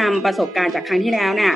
นำประสบการณ์จากครั้งที่แล้วเนี่ย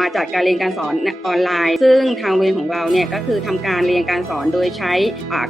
มาจัดการเรียนการสอนออนไลน์ ซึ่งทางเวรของเราเนี่ยก็คือทำการเรียนการสอนโดยใช้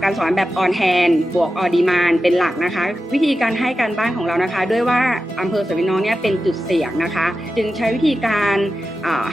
การสอนแบบออนแฮนบวกออดีมานเป็นหลักนะคะ วิธีการให้การบ้านของเรานะคะ ด้วยว่าอำเภอสวินน้องเนี่ยเป็นจุดเสี่ยงนะคะ จึงใช้วิธีการ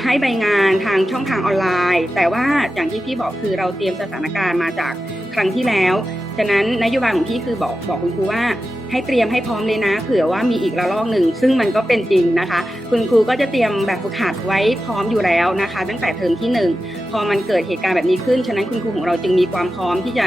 ให้ใบงานทางช่องทางออนไลน์ แต่ว่าอย่างที่พี่บอกคือเราเตรียมสถานการณ์มาจาก ครั้งที่แล้ว ฉะนั้นนโยบายของพี่คือบอกบอกคุณครูว่าให้เตรียมให้พร้อมเลยนะ เผื่อว่ามีอีกระลอกหนึ่ง ซึ่งมันก็เป็นจริงนะคะ คุณครูก็จะเตรียมแบบฝึกหัดไว้พร้อมอยู่แล้วนะคะ ตั้งแต่เทอมที่หนึ่งพอมันเกิดเหตุการณ์แบบนี้ขึ้น ฉะนั้นคุณครูของเราจึงมีความพร้อมที่จะ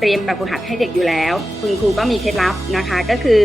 เตรียมแบบฝึกหัดให้เด็กอยู่แล้ว คุณครูก็มีเคล็ดลับนะคะ ก็คือ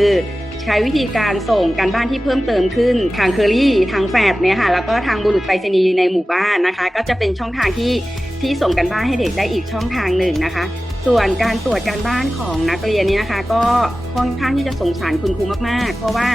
ใช้วิธีการส่งการบ้านที่เพิ่มเติมขึ้นทางเคอรี่ทางแฟดเนี่ยค่ะแล้วก็ทางบุรุษไปรษณีย์ในหมู่บ้านนะคะ ก็จะเป็นช่องทางที่ที่ส่งกันบ้านให้เด็กได้อีกช่องทางหนึ่งนะคะ ส่วนการตรวจการบ้านของนักเรียนนี้นะคะ ก็ค่อนข้างที่จะสงสารคุณครูมากๆ เพราะว่า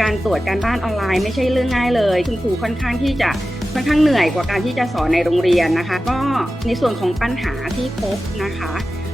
การตรวจการบ้านออนไลน์ไม่ใช่เรื่องง่ายเลย คุณครูค่อนข้างที่จะค่อนข้างเหนื่อยกว่าการที่จะสอนในโรงเรียนนะคะ ก็ในส่วนของปัญหาที่พบนะคะ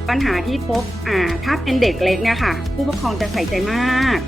ปัญหาที่พบอ่าถ้าเป็นเด็กเล็กเนี่ยค่ะ ผู้ปกครองจะใส่ใจมาก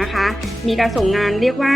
นะคะ มีการส่งงานเรียกว่า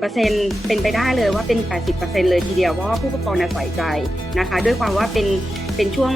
80%เป็นไปได้เลยว่าเป็น 80%เลยทีเดียวเพราะว่าผู้ปกครองน่ะใส่ใจนะคะ ด้วยความว่าเป็น เป็นช่วง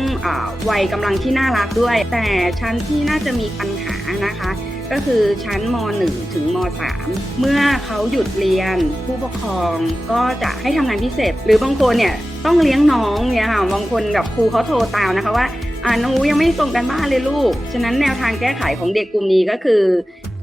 วัยกำลังที่น่ารักด้วย แต่ชั้นที่น่าจะมีปัญหานะคะ ก็คือชั้นม .1 ถึงม .3 เมื่อเขาหยุดเรียนผู้ปกครองก็จะให้ทำงานพิเศษ หรือบางคนเนี่ยต้องเลี้ยงน้องเนี่ยค่ะบางคนแบบครูเขาโทรตามนะคะว่าอ่าน้องอูยังไม่ส่งกันบ้านเลยลูก ฉะนั้นแนวทางแก้ไขของเด็กกลุ่มนี้ก็คือ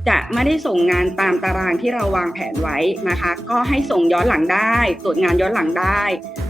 จะไม่ได้ส่งงานตามตารางที่เราวางแผนไว้นะคะ ก็ให้ส่งย้อนหลังได้ ตรวจงานย้อนหลังได้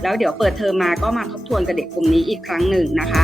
แล้วเดี๋ยวเปิดเทอมมาก็มาทบทวนกับเด็กกลุ่มนี้อีกครั้งหนึ่งนะคะ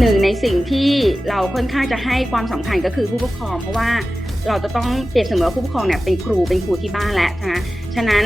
หนึ่งในสิ่งที่เราค่อนข้างจะให้ความสำคัญก็คือผู้ปกครอง เพราะว่าเราจะต้องเปรียบเสมือนว่าผู้ปกครองเนี่ยเป็นครูเป็นครูที่บ้านแล้วนะ ฉะนั้น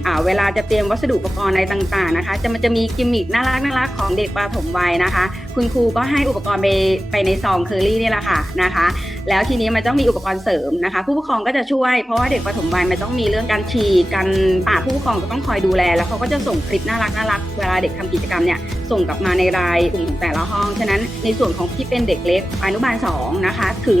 เวลาจะเตรียมวัสดุอุปกรณ์อะไรต่างๆนะคะ จะมันจะมีกิมมิคน่ารักน่ารักของเด็กประถมวัยนะคะ คุณครูก็ให้อุปกรณ์ไปไปในซองเคอรี่นี่แหละค่ะนะคะ แล้วทีนี้มันต้องมีอุปกรณ์เสริมนะคะ ผู้ปกครองก็จะช่วยเพราะว่าเด็กประถมวัยมันต้องมีเรื่องการฉีดการป่าผู้ปกครองก็ต้องคอยดูแล แล้วเขาก็จะส่งคลิปน่ารักน่ารักเวลาเด็กทำกิจกรรมเนี่ยส่งกลับมาในรายกลุ่มของแต่ละห้อง ฉะนั้นในส่วนของที่เป็นเด็กเล็กอนุบาล2นะคะ ถึง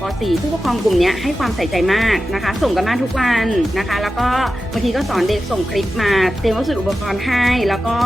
ป .4 ผู้ปกครองกลุ่มนี้ให้ความใส่ใจมากนะคะ ส่งกันมาทุกวันนะคะ แล้วก็บางทีก็สอนเด็กส่งคลิปมาเตรียมวัสดุอุปกรณ์ให้ แล้วก็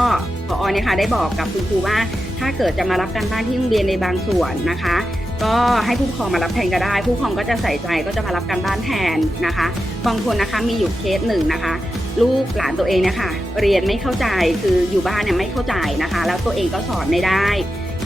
พอเนี่ยค่ะได้บอกกับคุณครูว่า ถ้าเกิดจะมารับการบ้านที่โรงเรียนในบางส่วนนะคะ ก็ให้ผู้ปกครองมารับแทนก็ได้ ผู้ปกครองก็จะใส่ใจก็จะมารับการบ้านแทนนะคะ บางคนนะคะมีอยู่เคสหนึ่งนะคะ ลูกหลานตัวเองเนี่ยค่ะเรียนไม่เข้าใจคืออยู่บ้านเนี่ยไม่เข้าใจนะคะ แล้วตัวเองก็สอนไม่ได้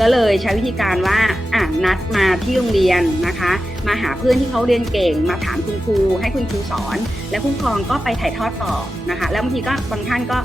ก็เลยใช้วิธีการว่าอะนัดมาที่โรงเรียนนะคะ มาหาเพื่อนที่เขาเรียนเก่ง มาถามคุณครู ให้คุณครูสอน และผู้ปกครองก็ไปถ่ายทอดต่อนะคะ แล้วบางทีก็บางท่านก็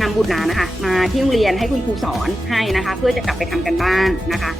นำบุตรหลานนะคะ มาที่โรงเรียนให้คุณครูสอนให้นะคะ เพื่อจะกลับไปทำกันบ้านนะคะ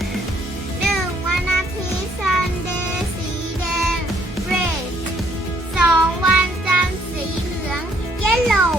หนึ่งวันอาทิตย์ Sunday สีแดง red สองวันจันทร์สีเหลือง yellow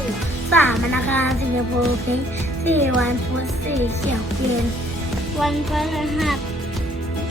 สามวันอังคารสีชมพูพิงค์สี่วันพุธสีเขียวเกรียน วันพฤหัส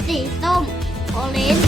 สีส้ม โอริน